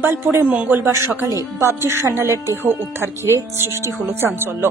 ইকবালপুরে মঙ্গলবার সকালে বাবজি সান্যালের দেহ উদ্ধার ঘিরে সৃষ্টি হলো চাঞ্চল্য।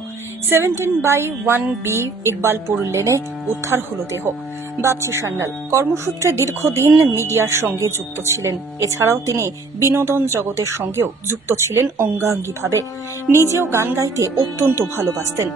Seventeen by one B Iqbalpur লেনে উদ্ধার হলো দেহ। বাবজি সান্যাল কর্মসূত্রে দীর্ঘদিন মিডিয়ার সঙ্গে যুক্ত ছিলেন। এছাড়াও তিনি বিনোদন জগতের সঙ্গেও যুক্ত ছিলেন অঙ্গাঙ্গিভাবে। নিজেও গান গাইতে অত্যন্ত ভালোবাসতেন।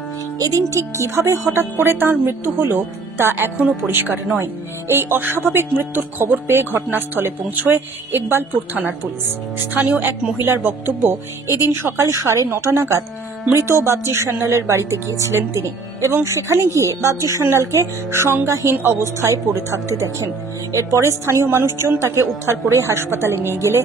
এদিন ঠিক কীভাবে হঠাৎ করে তার মৃত্যু হলো তা এখনও পরিষ্কার নয়। এই অস্বাভাবিক মৃত্যুর খবর পেয়ে ঘটনাস্থলে পৌঁছয় ইকবালপুর থানার পুলিশ। স্থানীয় এক মহিলার বক্তব্য, এদিন সকাল সাড়ে নটা নাগাদ মৃত বাবজি সান্যালের বাড়িতে গিয়েছিলেন তিনি এবং সেখানে গিয়ে বাবজি সান্যালকে সংজ্ঞাহীন অবস্থায় পড়ে থাকতে দেখেন। এরপরে স্থানীয় মানুষজন তাকে উদ্ধার করে হাসপাতালে নিয়ে গেলে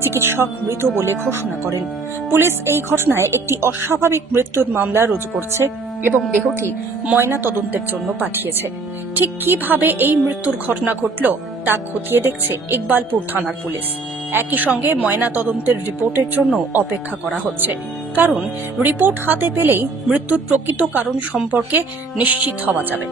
চিকিৎসক মৃত বলে ঘোষণা করেন। পুলিশ এই ঘটনায় একটি অস্বাভাবিক মৃত্যুর মামলা রুজু করছে এবং দেহটি ময়না তদন্তের জন্য পাঠিয়েছে। ঠিক কীভাবে এই মৃত্যুর ঘটনা ঘটল, তা খতিয়ে দেখছে ইকবালপুর থানার পুলিশ। একই সঙ্গে ময়না তদন্তের রিপোর্টের জন্য অপেক্ষা করা হচ্ছে। কারণ রিপোর্ট হাতে পেলেই মৃত্যুর প্রকৃত কারণ সম্পর্কে নিশ্চিত হওয়া যাবে।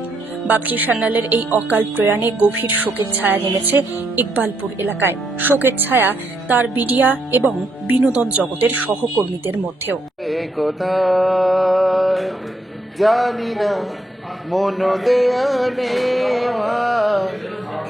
বাবজি সান্যালের এই অকাল প্রয়াণে গভীর শোকের ছায়া নেমেছে ইকবালপুর এলাকায়। শোকের ছায়া তার বিডিয়া এবং বিনোদন জগতের সহকর্মীদের মধ্যেও। এ কোথায় জানি না, মন দেয়ানে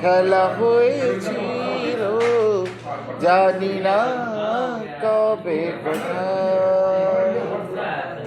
খেলা হয়েছিল। জানি না কবে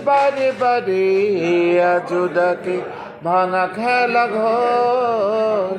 বারে বারে আজো ডাকে ভাঙা খেলা ঘর।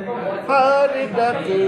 হার ডাকে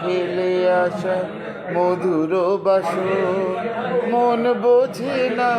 ফেলে আসা মধুর বাসর। মন বোঝে না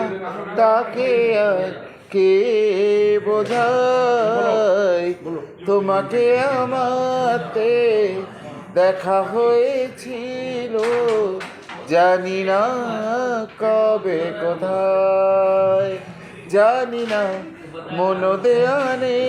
তাকে আর কে বোঝায় তোমাকে আমাতে দেখা হয়েছিল জানি না কবে কোথায় জানি না মন দেয়ানে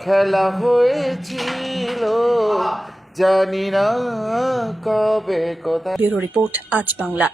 খেলা হয়েছিল জানি না কবে কোথায়। ব্যুরো রিপোর্ট আজ বাংলা।